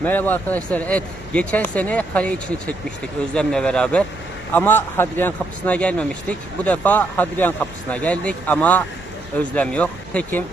Merhaba arkadaşlar. Evet, geçen sene kale içini çekmiştik Özlem'le beraber. Ama Hadrian kapısına gelmemiştik. Bu defa Hadrian kapısına geldik ama Özlem yok. Tekim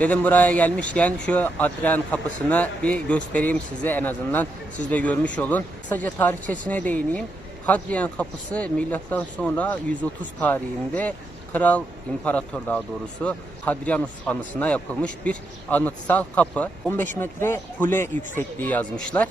dedim buraya gelmişken şu Hadrian kapısını bir göstereyim size en azından. Siz de görmüş olun. Kısaca tarihçesine değineyim. Hadrian kapısı milattan sonra 130 tarihinde Kral İmparator daha doğrusu Hadrianus anısına yapılmış bir anıtsal kapı. 15 metre kule yüksekliği yazmışlar.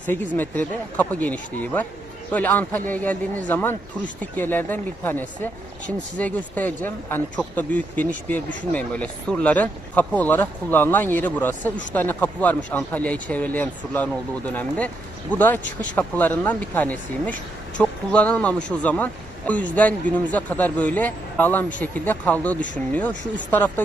8 metrede kapı genişliği var. Böyle Antalya'ya geldiğiniz zaman turistik yerlerden bir tanesi. Şimdi size göstereceğim. Hani çok da büyük geniş bir yer düşünmeyin böyle. Surların kapı olarak kullanılan yeri burası. 3 tane kapı varmış Antalya'yı çevreleyen surların olduğu dönemde. Bu da çıkış kapılarından bir tanesiymiş. Çok kullanılmamış o zaman. O yüzden günümüze kadar böyle sağlam bir şekilde kaldığı düşünülüyor. Şu üst tarafta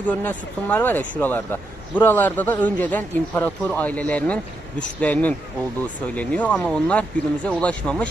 görünen sütunlar var ya şuralarda. Buralarda da önceden imparator ailelerinin büstlerinin olduğu söyleniyor ama onlar günümüze ulaşmamış.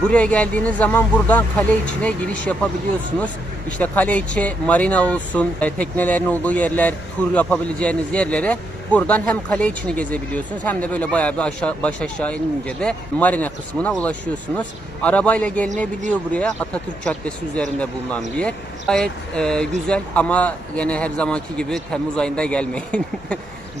Buraya geldiğiniz zaman buradan kale içine giriş yapabiliyorsunuz. İşte kale içi marina olsun, e, teknelerin olduğu yerler, tur yapabileceğiniz yerlere buradan hem kale içini gezebiliyorsunuz hem de böyle bayağı bir aşağı, baş aşağı inince de marina kısmına ulaşıyorsunuz. Arabayla gelinebiliyor buraya. Atatürk Caddesi üzerinde bulunan bir yer. Gayet e, güzel ama yine her zamanki gibi Temmuz ayında gelmeyin.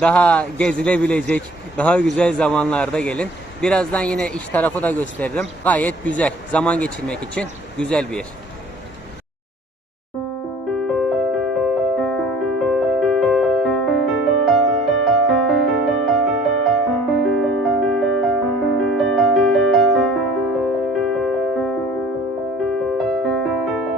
daha gezilebilecek, daha güzel zamanlarda gelin. Birazdan yine iç tarafı da gösteririm. Gayet güzel. Zaman geçirmek için güzel bir yer.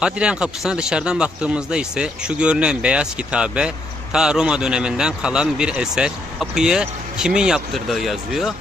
Hadrian kapısına dışarıdan baktığımızda ise şu görünen beyaz kitabe ta Roma döneminden kalan bir eser. Kapıyı kimin yaptırdığı yazıyor.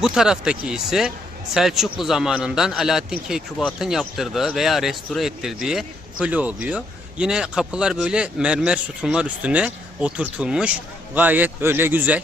Bu taraftaki ise Selçuklu zamanından Alaaddin Keykubat'ın yaptırdığı veya restore ettirdiği kule oluyor. Yine kapılar böyle mermer sütunlar üstüne oturtulmuş. Gayet öyle güzel.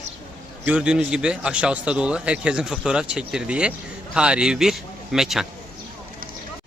Gördüğünüz gibi aşağısı da dolu. Herkesin fotoğraf çektirdiği tarihi bir mekan.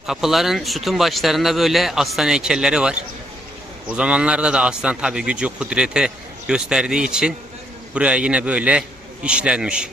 Kapıların sütun başlarında böyle aslan heykelleri var. O zamanlarda da aslan tabi gücü kudrete gösterdiği için buraya yine böyle işlenmiş.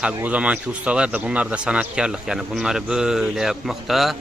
Tabi o zamanki ustalar da bunlar da sanatkarlık yani bunları böyle yapmak da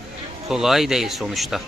kolay değil sonuçta.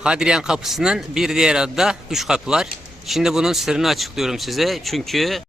Hadrian kapısının bir diğer adı da üç kapılar. Şimdi bunun sırrını açıklıyorum size. Çünkü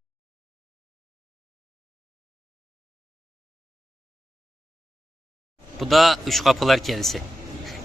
Bu da üç kapılar kendisi.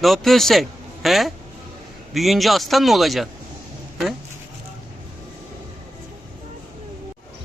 Ne yapıyorsun sen? He? Büyüyünce aslan mı olacaksın? He?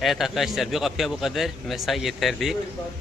Evet arkadaşlar bir kapıya bu kadar mesai yeter deyip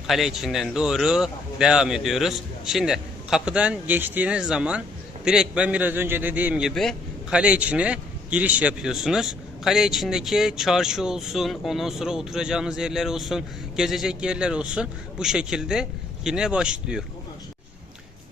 kale içinden doğru devam ediyoruz. Şimdi kapıdan geçtiğiniz zaman direkt ben biraz önce dediğim gibi kale içine giriş yapıyorsunuz. Kale içindeki çarşı olsun, ondan sonra oturacağınız yerler olsun, gezecek yerler olsun bu şekilde yine başlıyor.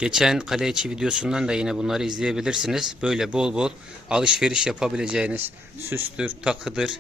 Geçen kale içi videosundan da yine bunları izleyebilirsiniz. Böyle bol bol alışveriş yapabileceğiniz süstür, takıdır,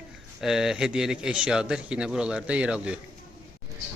e, hediyelik eşyadır. Yine buralarda yer alıyor.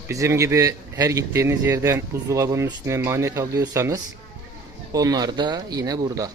Bizim gibi her gittiğiniz yerden buzdolabının üstüne manet alıyorsanız onlar da yine burada.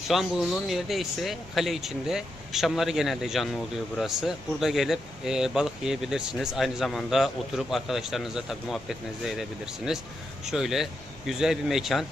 Şu an bulunduğum yerde ise kale içinde akşamları genelde canlı oluyor burası. Burada gelip e, balık yiyebilirsiniz. Aynı zamanda oturup arkadaşlarınızla tabi muhabbetinizi de edebilirsiniz. Şöyle güzel bir mekan.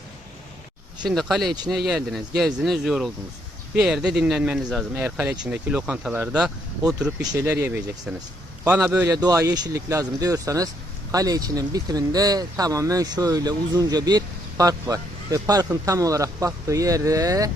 Şimdi kale içine geldiniz, gezdiniz, yoruldunuz. Bir yerde dinlenmeniz lazım. Eğer kale içindeki lokantalarda oturup bir şeyler yemeyeceksiniz. Bana böyle doğa yeşillik lazım diyorsanız kale içinin bitiminde tamamen şöyle uzunca bir park var. Ve parkın tam olarak baktığı yerde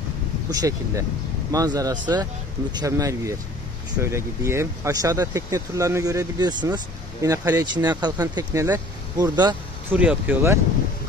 bu şekilde. Manzarası mükemmel bir yer. Şöyle gideyim. Aşağıda tekne turlarını görebiliyorsunuz. Yine kale içinden kalkan tekneler burada tur yapıyorlar.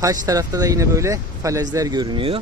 Karşı tarafta da yine böyle falezler görünüyor.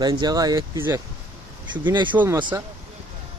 Bence gayet güzel. Şu güneş olmasa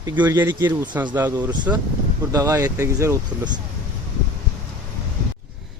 bir gölgelik yeri bulsanız daha doğrusu burada gayet de güzel oturulur.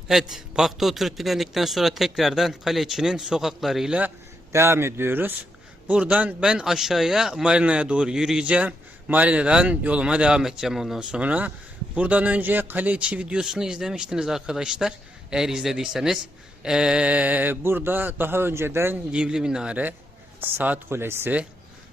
Evet, parkta oturup dinlendikten sonra tekrardan kale içinin sokaklarıyla devam ediyoruz. Buradan ben aşağıya marinaya doğru yürüyeceğim. Marinadan yoluma devam edeceğim ondan sonra. Buradan önce kale içi videosunu izlemiştiniz arkadaşlar. Eğer izlediyseniz. Ee, burada daha önceden Yivli Minare, Saat Kulesi,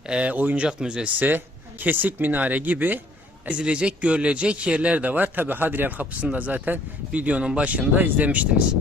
e, oyuncak müzesi, kesik minare gibi gezilecek, görülecek yerler de var. Tabi Hadrian kapısında zaten videonun başında izlemiştiniz.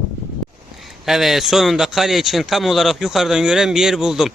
Evet sonunda kale için tam olarak yukarıdan gören bir yer buldum.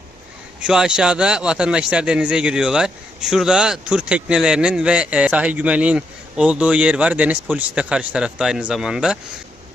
Şu aşağıda vatandaşlar denize giriyorlar. Şurada tur teknelerinin ve e, sahil güvenliğin olduğu yer var. Deniz polisi de karşı tarafta aynı zamanda.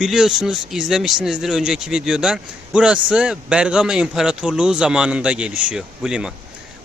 Biliyorsunuz izlemişsinizdir önceki videodan. Burası Bergama İmparatorluğu zamanında gelişiyor bu liman.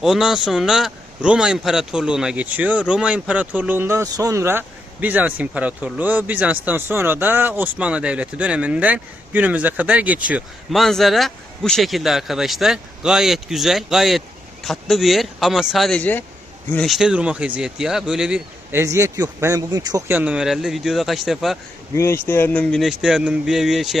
Ondan sonra Roma İmparatorluğu'na geçiyor. Roma İmparatorluğu'ndan sonra Bizans İmparatorluğu, Bizans'tan sonra da Osmanlı Devleti döneminden günümüze kadar geçiyor. Manzara bu şekilde arkadaşlar. Gayet güzel, gayet tatlı bir yer ama sadece güneşte durmak eziyet ya. Böyle bir eziyet yok. Ben bugün çok yandım herhalde. Videoda kaç defa güneşte yandım, güneşte yandım diye bir şey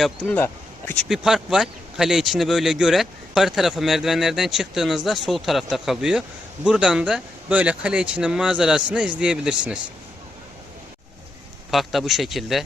yaptım da. Küçük bir park var. Kale içini böyle gören. Yukarı tarafa merdivenlerden çıktığınızda sol tarafta kalıyor. Buradan da böyle kale içinin manzarasını izleyebilirsiniz. Parkta bu şekilde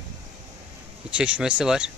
bir çeşmesi var.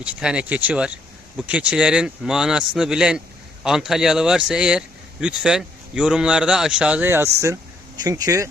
İki tane keçi var. Bu keçilerin manasını bilen Antalyalı varsa eğer lütfen yorumlarda aşağıda yazsın. Çünkü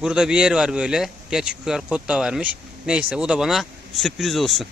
burada bir yer var böyle. Gerçi QR kod da varmış. Neyse o da bana sürpriz olsun.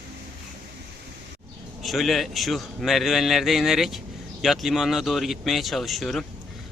Şöyle şu merdivenlerde inerek yat limanına doğru gitmeye çalışıyorum.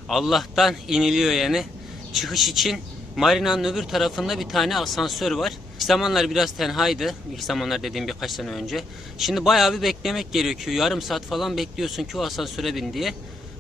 Allah'tan iniliyor yani. Çıkış için marinanın öbür tarafında bir tane asansör var. Zamanlar biraz tenhaydı. İlk zamanlar dediğim birkaç sene önce. Şimdi bayağı bir beklemek gerekiyor. Yarım saat falan bekliyorsun ki o asansöre bin diye.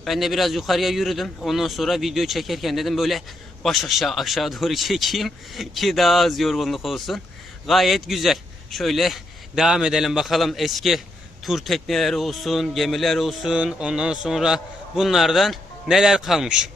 Ben de biraz yukarıya yürüdüm. Ondan sonra video çekerken dedim böyle baş aşağı aşağı doğru çekeyim ki daha az yorgunluk olsun. Gayet güzel. Şöyle devam edelim bakalım eski tur tekneleri olsun, gemiler olsun. Ondan sonra bunlardan neler kalmış.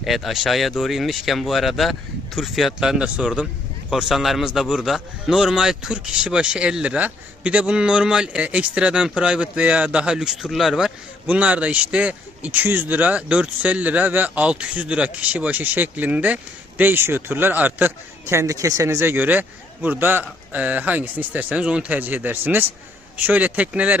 Evet aşağıya doğru inmişken bu arada tur fiyatlarını da sordum. Korsanlarımız da burada. Normal tur kişi başı 50 lira. Bir de bunun normal e, ekstradan private veya daha lüks turlar var. Bunlar da işte 200 lira, 450 lira ve 600 lira kişi başı şeklinde değişiyor turlar. Artık kendi kesenize göre burada e, hangisini isterseniz onu tercih edersiniz. Şöyle tekneler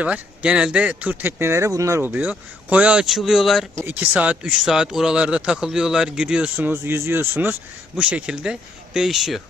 var. Genelde tur tekneleri bunlar oluyor. Koya açılıyorlar. 2 saat, 3 saat oralarda takılıyorlar. Giriyorsunuz, yüzüyorsunuz. Bu şekilde değişiyor.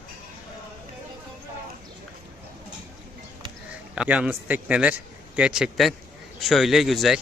Yalnız tekneler gerçekten şöyle güzel.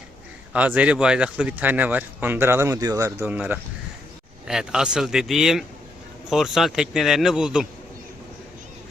Azeri bayraklı bir tane var. Mandıralı mı diyorlardı onlara. Evet asıl dediğim korsan teknelerini buldum.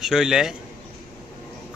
Şöyle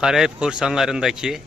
Karayip korsanlarındaki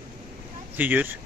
figür.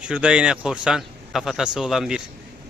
Şurada yine korsan kafatası olan bir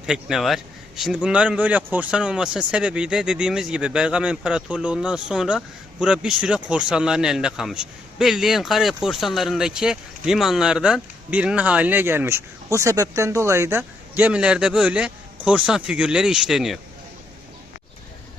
tekne var. Şimdi bunların böyle korsan olmasının sebebi de dediğimiz gibi Bergama İmparatorluğundan sonra bura bir süre korsanların elinde kalmış. Bildiğin kare korsanlarındaki limanlardan birinin haline gelmiş. O sebepten dolayı da gemilerde böyle korsan figürleri işleniyor.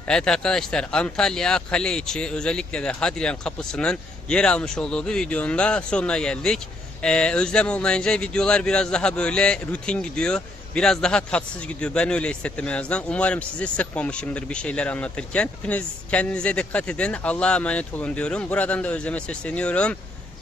Evet arkadaşlar Antalya kale içi özellikle de Hadrian kapısının yer almış olduğu bir videonun da sonuna geldik. Ee, özlem olmayınca videolar biraz daha böyle rutin gidiyor. Biraz daha tatsız gidiyor. Ben öyle hissettim en azından. Umarım sizi sıkmamışımdır bir şeyler anlatırken. Hepiniz kendinize dikkat edin. Allah'a emanet olun diyorum. Buradan da özleme sesleniyorum.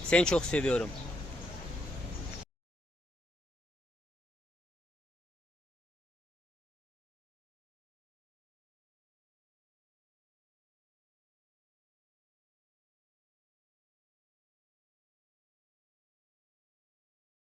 Seni çok seviyorum.